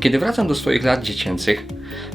Kiedy wracam do swoich lat dziecięcych,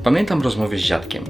pamiętam rozmowy z dziadkiem.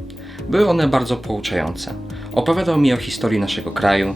Były one bardzo pouczające. Opowiadał mi o historii naszego kraju,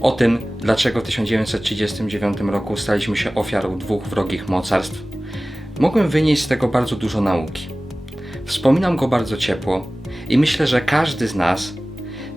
o tym, dlaczego w 1939 roku staliśmy się ofiarą dwóch wrogich mocarstw. Mogłem wynieść z tego bardzo dużo nauki. Wspominam go bardzo ciepło i myślę, że każdy z nas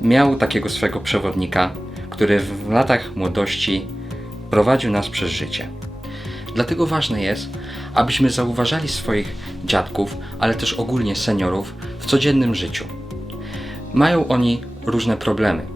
miał takiego swego przewodnika, który w latach młodości prowadził nas przez życie. Dlatego ważne jest, abyśmy zauważali swoich dziadków, ale też ogólnie seniorów w codziennym życiu. Mają oni różne problemy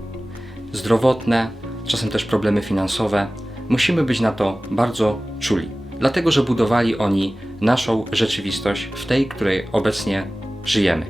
zdrowotne, czasem też problemy finansowe. Musimy być na to bardzo czuli, dlatego że budowali oni naszą rzeczywistość w tej, której obecnie żyjemy.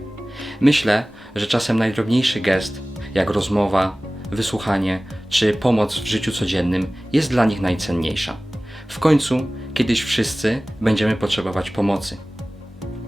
Myślę, że czasem najdrobniejszy gest, jak rozmowa, wysłuchanie czy pomoc w życiu codziennym, jest dla nich najcenniejsza. W końcu, kiedyś wszyscy będziemy potrzebować pomocy.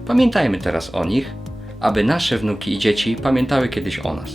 Pamiętajmy teraz o nich, aby nasze wnuki i dzieci pamiętały kiedyś o nas.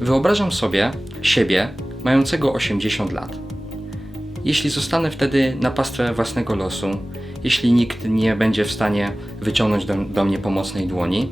Wyobrażam sobie siebie mającego 80 lat. Jeśli zostanę wtedy na pastwę własnego losu, jeśli nikt nie będzie w stanie wyciągnąć do, do mnie pomocnej dłoni,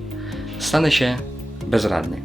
stanę się bezradny.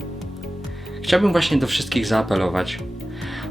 Chciałbym właśnie do wszystkich zaapelować,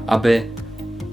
aby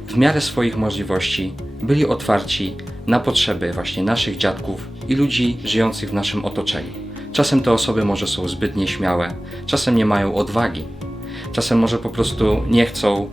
w miarę swoich możliwości byli otwarci na potrzeby właśnie naszych dziadków i ludzi żyjących w naszym otoczeniu. Czasem te osoby może są zbyt nieśmiałe, czasem nie mają odwagi, czasem może po prostu nie chcą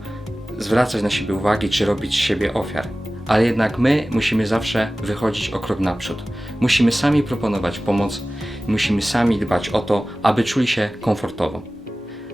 zwracać na siebie uwagi czy robić z siebie ofiar. Ale jednak my musimy zawsze wychodzić o krok naprzód. Musimy sami proponować pomoc, musimy sami dbać o to, aby czuli się komfortowo.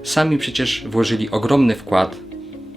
Sami przecież włożyli ogromny wkład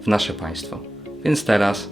w nasze państwo. Więc teraz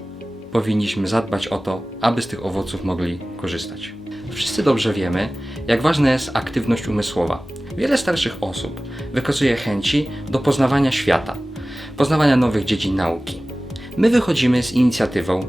powinniśmy zadbać o to, aby z tych owoców mogli korzystać. Wszyscy dobrze wiemy, jak ważna jest aktywność umysłowa. Wiele starszych osób wykazuje chęci do poznawania świata, poznawania nowych dziedzin nauki. My wychodzimy z inicjatywą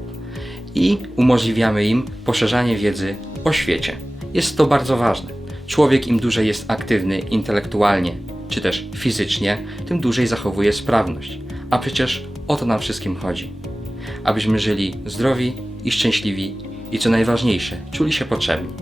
i umożliwiamy im poszerzanie wiedzy o świecie. Jest to bardzo ważne. Człowiek im dłużej jest aktywny intelektualnie czy też fizycznie, tym dłużej zachowuje sprawność. A przecież o to nam wszystkim chodzi. Abyśmy żyli zdrowi i szczęśliwi i co najważniejsze, czuli się potrzebni.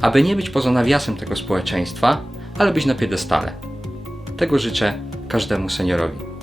Aby nie być poza nawiasem tego społeczeństwa, ale być na piedestale. Tego życzę każdemu seniorowi.